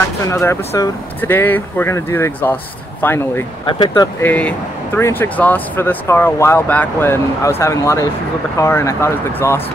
back to another episode. Today we're gonna do the exhaust, finally. I picked up a 3 inch exhaust for this car a while back when I was having a lot of issues with the car and I thought it was the exhaust.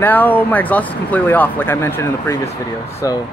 Now my exhaust is completely off like I mentioned in the previous video. So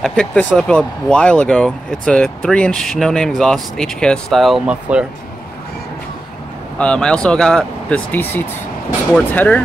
I picked this up a while ago. It's a 3 inch no name exhaust HKS style muffler. Um, I also got this DC Sports header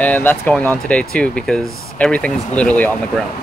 and that's going on today too because everything's literally on the ground.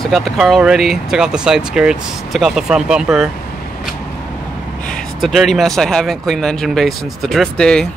So got the car already, took off the side skirts, took off the front bumper. It's a dirty mess. I haven't cleaned the engine bay since the drift day.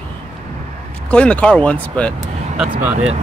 Cleaned the car once, but that's about it.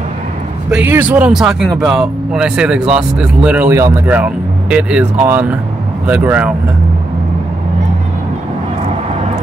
But here's what I'm talking about when I say the exhaust is literally on the ground. It is on the ground.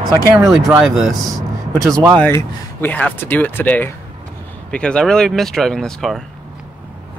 So I can't really drive this, which is why we have to do it today because I really miss driving this car.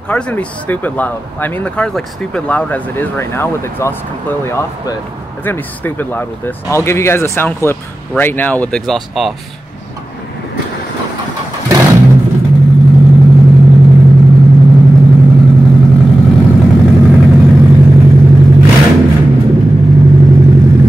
Car's gonna be stupid loud. I mean, the car's like stupid loud as it is right now with exhaust completely off, but it's gonna be stupid loud with this. I'll give you guys a sound clip right now with the exhaust off.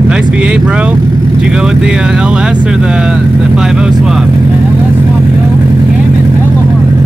Nice V8, bro. Did you go with the uh, LS or the the 5.0 swap?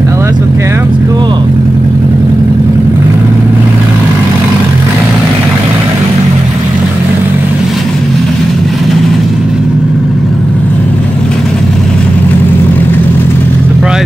LS with cams, cool.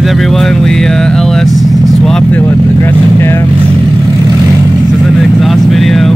Surprise everyone, we uh, LS swapped it with aggressive cams. This is an exhaust video.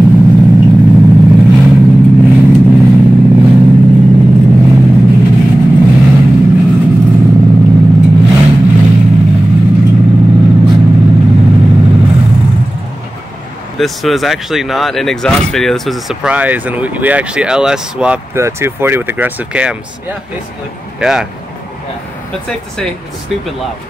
This was actually not an exhaust video, this was a surprise, and we, we actually LS swapped the 240 with aggressive cams. Yeah, basically. Yeah. Yeah. But safe to say, it's stupid loud.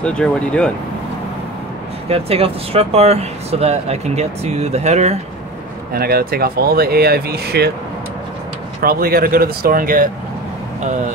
So, Ger, what are you doing? Gotta take off the strut bar so that I can get to the header. And I gotta take off all the AIV shit. Probably gotta go to the store and get a,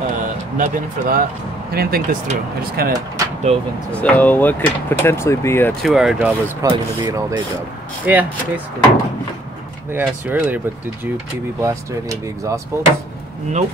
a nubbin for that. I didn't think this through. I just kind of dove into it. So, what could potentially be a two hour job is probably going to be an all day job. Yeah, basically. I think I asked you earlier, but did you PB blaster any of the exhaust bolts? Nope.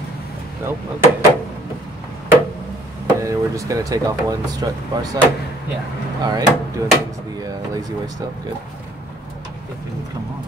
Nope, okay. And we're just going to take off one strut bar side? Yeah. Alright, doing things the uh, lazy way still. Good. If it would come off.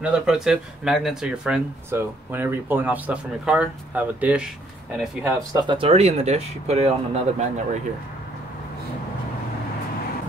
Another pro tip, magnets are your friend. So whenever you're pulling off stuff from your car, have a dish. And if you have stuff that's already in the dish, you put it on another magnet right here.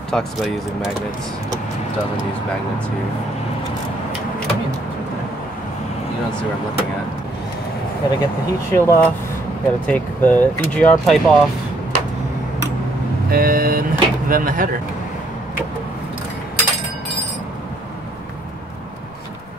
Talks about using magnets. Doesn't use magnets here. I mean, it's right there. You don't see where I'm looking at. Gotta get the heat shield off. Gotta take the EGR pipe off. And then the header.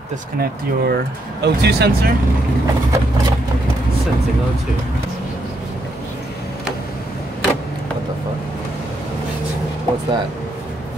Disconnect your O2 sensor. Sensing O2. What the fuck? What's that?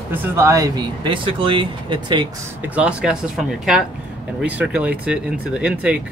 This is the IAV. Basically, it takes exhaust gases from your cat and recirculates it into the intake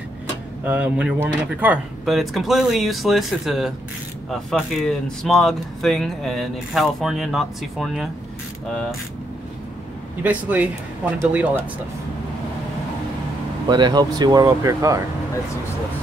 um, when you're warming up your car. But it's completely useless. It's a, a fucking smog thing, and in California, not California, uh, you basically want to delete all that stuff. But it helps you warm up your car. That's useless.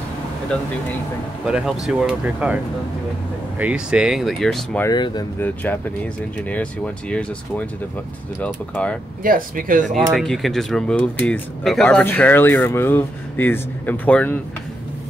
It doesn't do anything. But it helps you warm up your car. It doesn't do anything. Are you saying that you're smarter than the Japanese engineers who went to years of schooling to, to develop a car? Yes, because And you think you can just remove these, uh, Because on- arbitrarily remove these important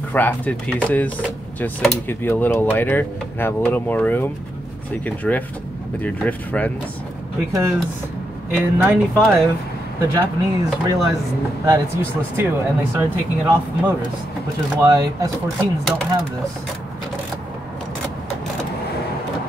crafted pieces just so you could be a little lighter and have a little more room so you can drift with your drift friends? because in 95 the japanese realized that it's useless too and they started taking it off the motors which is why s14s don't have this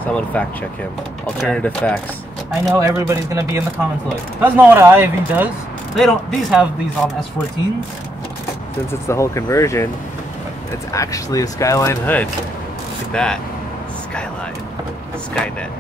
Someone fact check him. Alternative facts. i know everybody's gonna be in the comments like that's not what an iv does they don't these have these on s14s Since it's the whole conversion, it's actually a Skyline hood. Look at that. Skyline. Skynet.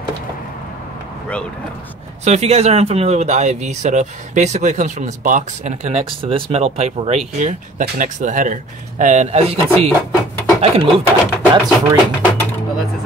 Roadhouse. So if you guys are unfamiliar with the IAV setup, basically it comes from this box and it connects to this metal pipe right here that connects to the header. And as you can see, I can move that. That's free.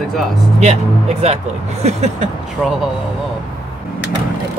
That's his exhaust. Yeah, exactly. Troll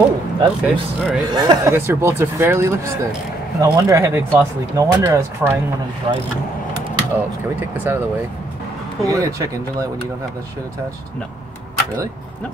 Oh, that's Okay, loose. all right. Well, I guess your bolts are fairly loose then. No wonder I had exhaust leak. No wonder I was crying when I was driving. Oh, can we take this out of the way? Pull you it. need to check engine light when you don't have that shit attached? No. Really? No.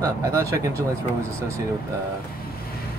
Oh, I thought check engine lights were always associated with uh,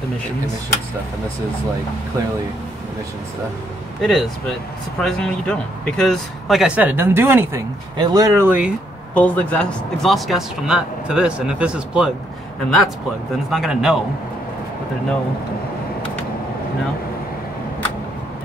Emissions. emission stuff, and this is like clearly emission stuff. It is, but surprisingly you don't. Because, like I said, it doesn't do anything. It literally pulls the exhaust, exhaust gas from that to this, and if this is plugged, and that's plugged, then it's not gonna know. But there's no, you know?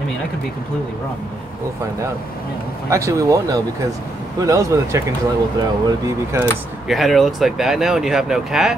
I mean, I could be completely wrong, but We'll find out. yeah, we'll find Actually, we won't know because who knows when the check engine light will throw? Would it be because your header looks like that now and you have no cat,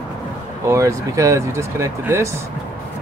or is it because you disconnected this?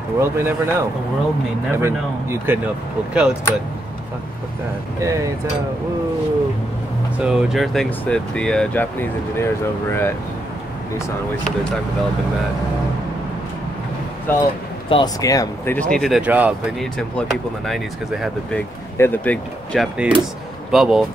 The world may never know. the world may never I mean, know. You could know if you pulled codes, but fuck, fuck that. Yay, it's out. Woo. So Ger thinks that the uh, Japanese engineers over at Nissan wasted their time developing that. It's all it's all a scam. They just needed a job. They needed to employ people in the '90s because they had the big they had the big Japanese bubble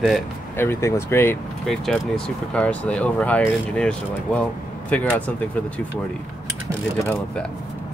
that everything was great, great Japanese supercars. So they overhired engineers. They're like, well, figure out something for the 240, and they developed that.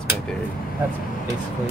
That's my theory. That's basically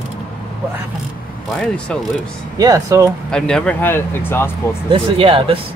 what happened. Why are these so loose? Yeah, so I've never had exhaust bolts this, this is yeah, before. this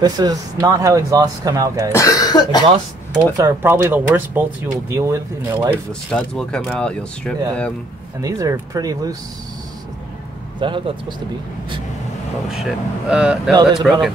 this is not how exhausts come out, guys. exhaust bolts are probably the worst bolts you will deal with in your life. the studs will come out. You'll strip Yeah. them. And these are pretty loose. Is that how that's supposed to be? Oh shit! Uh, no, No, that's there's a metal- broken.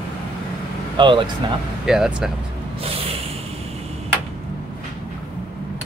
Oh, like snap? Yeah, that snapped.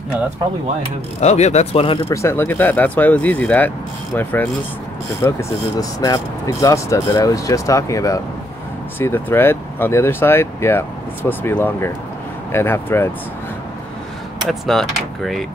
No, that's probably why I have. Oh yeah, that's 100%. Look at that. That's why it was easy. That, my friends, the focus is, is a snap exhaust stud that I was just talking about. See the thread on the other side? Yeah, it's supposed to be longer and have threads. That's not great,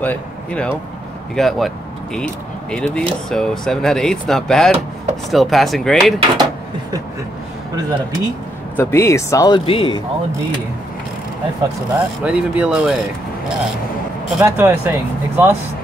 but you know, you got what eight, eight of these, so seven out of eight's not bad. Still a passing grade. What is that? A B? It's a B, solid B. Solid B. I fucks with that. Might even be a low A. Yeah. But back to what I was saying. Exhaust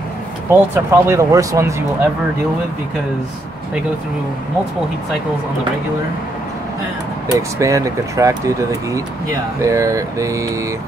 bolts are probably the worst ones you will ever deal with because they go through multiple heat cycles on the regular. And They expand and contract due to the heat. yeah. They're they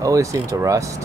always seem to rust.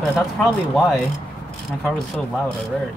But that's probably why my car was so loud already.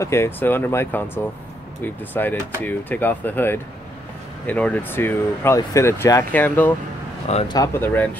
Okay, so under my console, we've decided to take off the hood in order to probably fit a jack handle on top of the wrench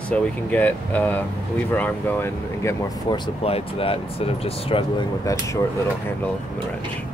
so we can get a lever arm going and get more force applied to that instead of just struggling with that short little handle from the wrench.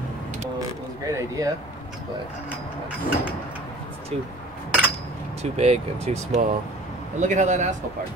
So it was a great idea, but it's too too big and too small. And look at how that asshole parked.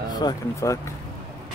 Um, Fucking fuck.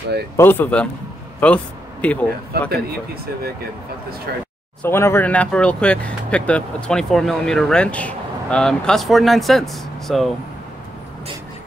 But Both of them. Both people. yeah, fuck that fucking fuck. EP Civic and fuck this charge. So I went over to Napa real quick, picked up a 24 millimeter wrench. Um, cost 49 cents. So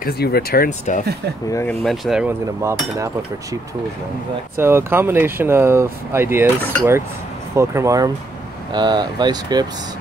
Because you return stuff. You're not going to mention that everyone's going to mob Napa for cheap tools now. Exactly. So a combination of ideas worked. Fulcrum arm, uh, vice grips,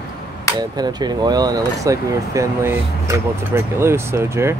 and penetrating oil, and it looks like we were finally able to break it loose. So, Ger,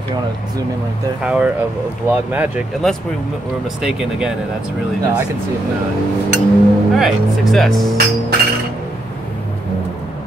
if you want to zoom in right there. power of, of vlog magic. Unless we were mistaken again, and that's really No, just, I can see it. Now. All right, success.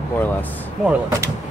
More or less. More or less.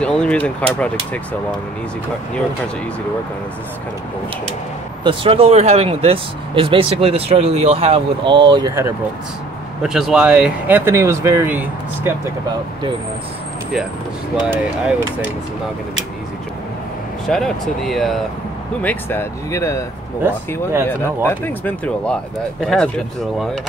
The only reason car projects take so long, and easy car, newer cars are easy to work on. Is this is kind of bullshit? The struggle we're having with this is basically the struggle you'll have with all your header bolts. Which is why Anthony was very skeptic about doing this. Yeah, which is why I was saying this is not going to be an easy job. Shout out to the uh, who makes that? Did you get a Milwaukee one? Yeah, it's a that, Milwaukee that thing's been through a lot. That it has been through a lot. It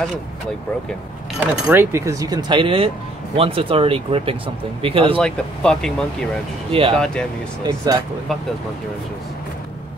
hasn't like broken. And it's great because you can tighten it once it's already gripping something. Because Unlike the fucking monkey wrench. Yeah. Goddamn useless. Exactly. Fuck those monkey wrenches.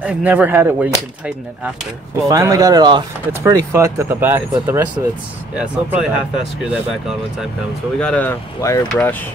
I've never had it where you can tighten it after. We Well, finally down. got it off. It's pretty fucked at the back, It's- but the rest of it's Yeah, so we'll probably half-ass screw that back on when time comes. But we got a wire brush,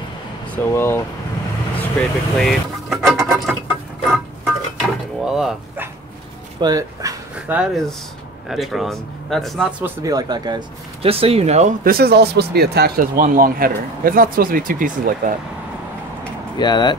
so we'll scrape it clean. And voila. But that is That's ridiculous. wrong. That's, That's- not supposed to be like that, guys. Just so you know, this is all supposed to be attached as one long header. It's not supposed to be two pieces like that. Yeah, that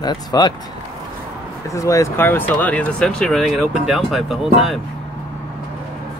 that's fucked. This is why his car was so loud. He was essentially running an open downpipe the whole time.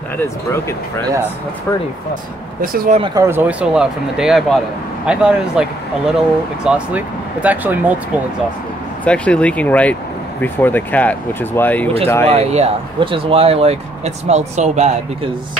That is broken, friends. Yeah, that's pretty fucked. This is why my car was always so loud from the day I bought it. I thought it was like a little exhaust leak. It's actually multiple exhaust leaks. It's actually leaking right before the cat, which is why you which were is dying. why, yeah, which is why like it smelled so bad because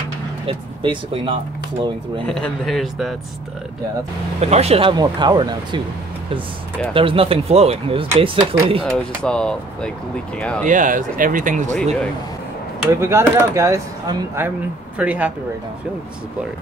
it's basically not flowing through anything. And there's that stud. yeah, that's, the car should have more power now too, because Yeah. there was nothing flowing. It was basically Oh, it was just all like leaking out. yeah, it was, everything was What are just you leaking. doing? But we got it out, guys. I'm I'm pretty happy right now. I feel like this is a blurry.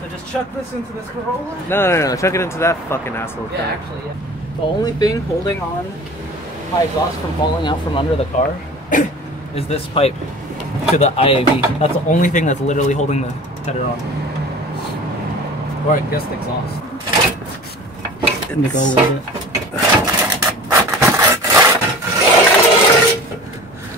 So just chuck this into this Corolla. No, no, no. Chuck it into that fucking asshole. Yeah, car. actually, yeah. The only thing holding on my exhaust from falling out from under the car is this pipe to the IAV. That's the only thing that's literally holding the header on. Or I guess the exhaust. Let me go a little bit.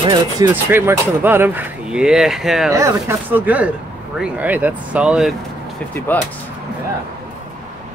Alright, let's see the scrape marks on the bottom. Yeah. Yeah, the cat's still good. Great. All right, that's solid fifty bucks. Yeah.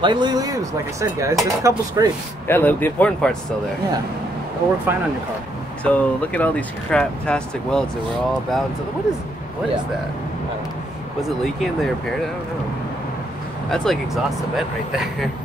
Lightly used, like I said, guys. Just a couple scrapes. Yeah, the, the important part's still there. Yeah. It'll work fine on your car. So look at all these craptastic welds that were all bound to. The, what is what is Yeah. that? I don't know. Was it leaking they repaired it? I don't know. That's like exhaust vent right there.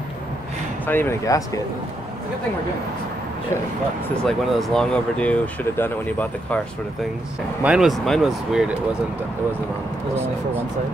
It's not even a gasket. It's a good thing we're doing this. This is like one of those long overdue, should have done it when you bought the car sort of things. Mine was mine was weird. It wasn't it wasn't on. It was only for one side.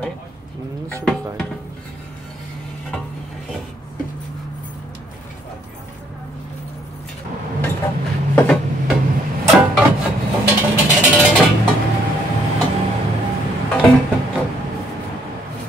Right? Mm, this should be fine.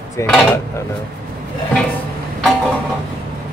It's getting hot. I don't know.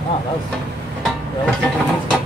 Ah, that was relatively easy.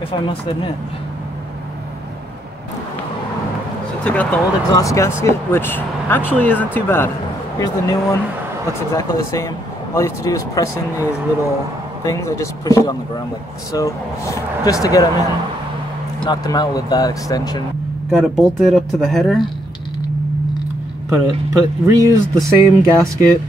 If I must admit. So I took out the old exhaust gasket, which actually isn't too bad. Here's the new one. Looks exactly the same. All you have to do is press in these little things. I just pushed it on the ground like so, just to get them in. Knocked them out with that extension. Got it bolted up to the header. Put it, put reused the same gasket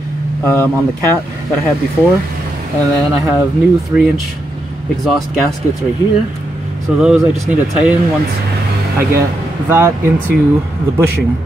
um, on the cat that I had before, and then I have new three-inch exhaust gaskets right here. So those I just need to tighten once I get that into the bushing.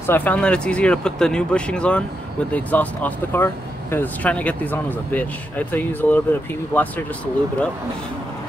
So I found that it's easier to put the new bushings on with the exhaust off the car because trying to get these on was a bitch. I had to use a little bit of PB Blaster just to lube it up,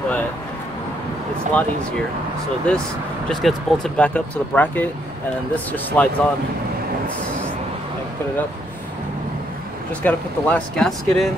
but it's a lot easier. So this just gets bolted back up to the bracket and then this just slides on once I put it up. Just got to put the last gasket in,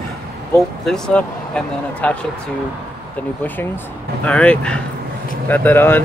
bolt this up, and then attach it to the new bushings. All right, got that on.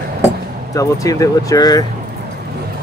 Double teamed it with your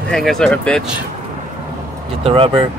hangers are a bitch. Get the rubber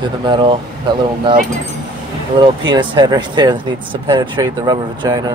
through the metal, that little nub, the little penis head right there that needs to penetrate the rubber vagina.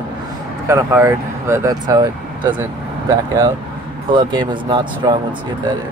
It's kind of hard, but that's how it doesn't back out. Pull-up game is not strong once you get that in.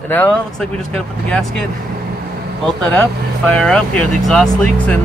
And now it looks like we just gotta put the gasket, bolt that up, fire up, hear the exhaust leaks, and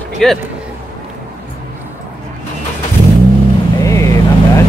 should be good. Hey, not bad.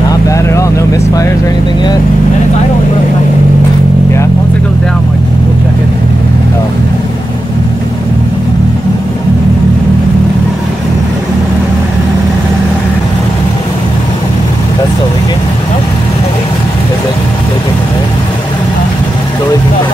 Not bad at all. No misfires or anything yet. And it's idling really high. Yeah. Once it goes down, like, we'll check it. Oh. That's still leaking. Nope. no leaks. Is it leaking from there? Still leaking from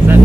Is that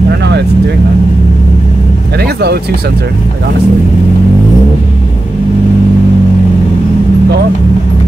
I don't know why it's doing that. I think it's the O2 sensor, like honestly. Go up.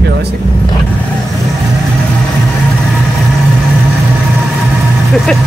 Here, let's see.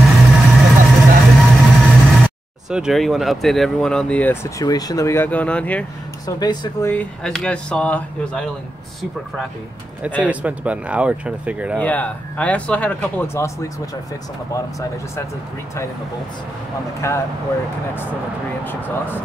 So, Jerry, you want to update everyone on the uh, situation that we got going on here? So basically, as you guys saw, it was idling super crappy. I'd say we spent about an hour trying to figure it out. Yeah, I also had a couple exhaust leaks which I fixed on the bottom side. I just had to retighten the bolts on the cat where it connects to the three-inch exhaust.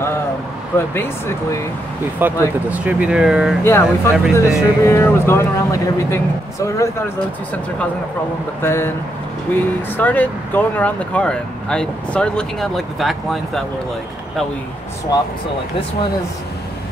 Um, but basically, We fucked Like- with the distributor. yeah, we fucked everything. with the distributor. Was going around like everything. So we really thought it was the O2 sensor causing the problem. But then we started going around the car, and I started looking at like the back lines that were like that we swapped. So like this one is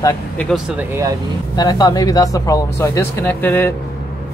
that it goes to the AIV, and I thought maybe that's the problem. So I disconnected it.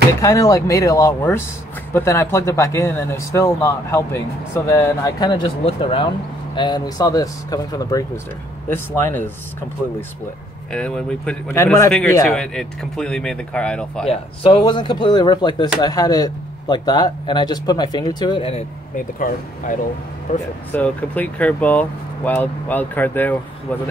It kind of like made it a lot worse. But then I plugged it back in, and it's still not helping. So then I kind of just looked around, and we saw this coming from the brake booster. This line is completely split. And then when we put when he And put when his I- finger yeah. to it, it completely made the car idle fire. Yeah, so it wasn't completely ripped like this. I had it like that, and I just put my finger to it, and it made the car idle perfect. Yeah. So complete curveball, wild wild card there. Wasn't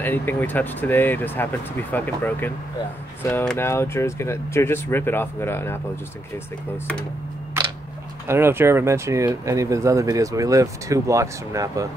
anything we touched today. It just happened to be fucking broken. Yeah. So now Ger's gonna Ger just rip it off and go to Napa just in case they close soon. I don't know if Ger ever mentioned any of his other videos, but we live two blocks from Napa.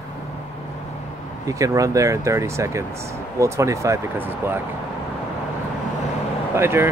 He can run there in 30 seconds. Well, 25 because he's black. Bye, Ger.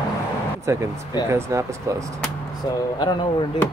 10 seconds because Napa's closed. So I don't know what we're gonna do.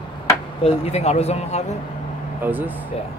But you think AutoZone will have it? Hoses? Yeah.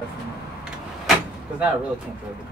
Because now that really can't drive the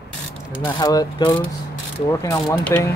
Isn't that how it goes? You're working on one thing,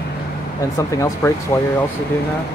and something else breaks while you're also doing that.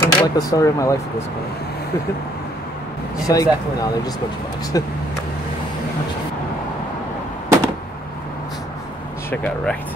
Seems like the story of my life with this car. Psych. Exactly. No, they're just Lunchbox. Shit got wrecked.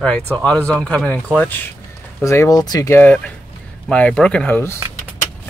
All right, so AutoZone coming in clutch was able to get my broken hose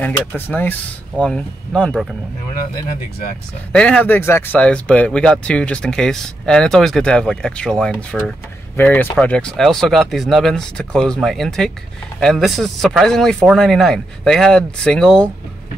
and get this nice long non-broken one. And we're not. They didn't have the exact size. They didn't have the exact size, but we got two just in case. And it's always good to have like extra lines for various projects. I also got these nubbins to close my intake, and this is surprisingly $4.99. They had single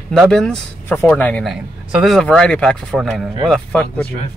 nubbins for $4.99. So this is a variety pack for $4.99. Where the fuck would you?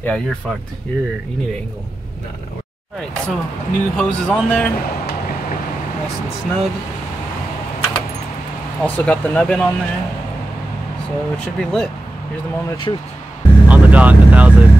Yeah, you're fucked. You're you need an angle. No, no. All right, so new hose is on there, nice and snug. Also got the nubbin on there, so it should be lit. Here's the moment of truth. On the dot, a thousand.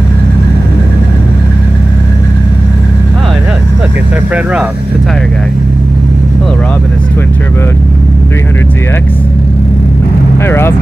Oh, and hell, look, it's our friend Rob, the tire guy. Hello, Rob, and his twin turbo 300ZX. Hi, Rob.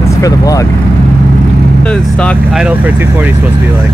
This is for the vlog. The stock idle for 240 is supposed to be like.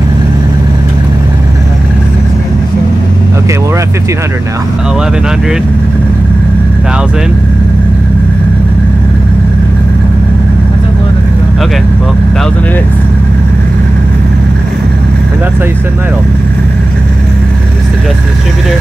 Okay, well, we're at 1500 now. 1100, 1000. Okay, well, 1000 it is. And that's how you set an idle. Just adjust the distributor,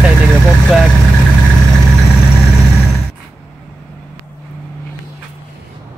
tightening the bolts back.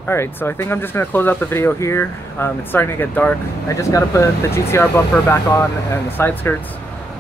Alright, so I think I'm just going to close out the video here. Um, it's starting to get dark. I just got to put the GTR bumper back on and the side skirts.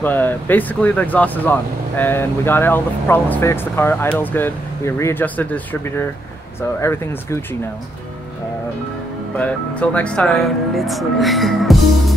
But basically the exhaust is on. And we got all the problems fixed. The car idles good. We readjusted the distributor. So everything's Gucci now. Um, but until next time. Literally.